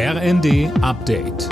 RND Update.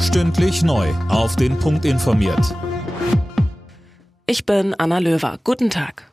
Stündlich neu. Auf den Punkt informiert. Ich bin Anna Löwer. Guten Tag.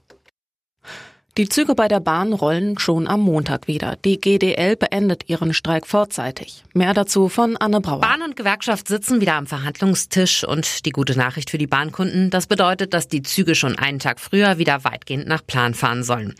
Die Züge bei der Bahn rollen schon am Montag wieder. Die GDL beendet ihren Streik vorzeitig. Mehr dazu von Anne Brauer. Bahn und Gewerkschaft sitzen wieder am Verhandlungstisch und die gute Nachricht für die Bahnkunden, das bedeutet, dass die Züge schon einen Tag früher wieder weitgehend nach Plan fahren sollen.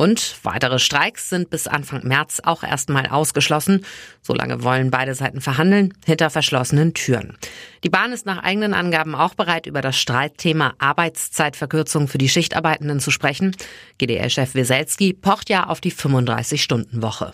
Und weitere Streiks sind bis Anfang März auch erstmal ausgeschlossen. Solange wollen beide Seiten verhandeln, hinter verschlossenen Türen. Die Bahn ist nach eigenen Angaben auch bereit, über das Streitthema Arbeitszeitverkürzung für die Schichtarbeitenden zu sprechen. GDL-Chef Weselski pocht ja auf die 35-Stunden-Woche.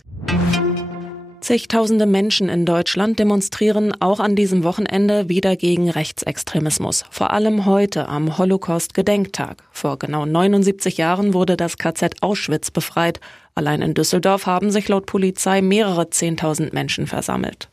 Zigtausende Menschen in Deutschland demonstrieren auch an diesem Wochenende wieder gegen Rechtsextremismus. Vor allem heute am Holocaust-Gedenktag. Vor genau 79 Jahren wurde das KZ Auschwitz befreit. Allein in Düsseldorf haben sich laut Polizei mehrere Zehntausend Menschen versammelt.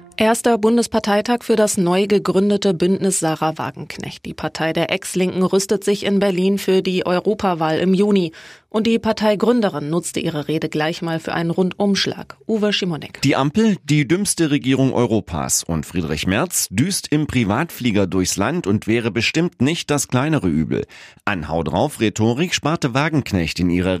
Erster Bundesparteitag für das neu gegründete Bündnis Sarah Wagenknecht. Die Partei der Ex-Linken rüstet sich in Berlin für die Europawahl im Juni. Und die Parteigründerin nutzte ihre Rede gleich mal für einen Rundumschlag. Uwe Schimonek. Die Ampel, die dümmste Regierung Europas. Und Friedrich Merz düst im Privatflieger durchs Land und wäre bestimmt nicht das kleinere Übel. An Hau drauf Rhetorik sparte Wagenknecht in ihrer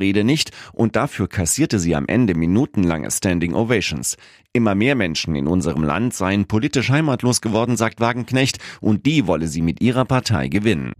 Rede nicht und dafür kassierte sie am Ende minutenlange Standing Ovations. Immer mehr Menschen in unserem Land seien politisch heimatlos geworden, sagt Wagenknecht, und die wolle sie mit ihrer Partei gewinnen.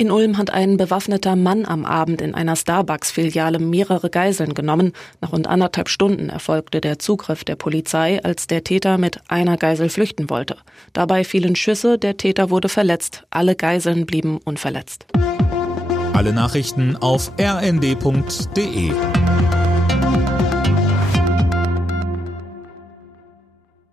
In Ulm hat ein bewaffneter Mann am Abend in einer Starbucks-Filiale mehrere Geiseln genommen. Nach rund anderthalb Stunden erfolgte der Zugriff der Polizei, als der Täter mit einer Geisel flüchten wollte. Dabei fielen Schüsse, der Täter wurde verletzt. Alle Geiseln blieben unverletzt. Alle Nachrichten auf rnd.de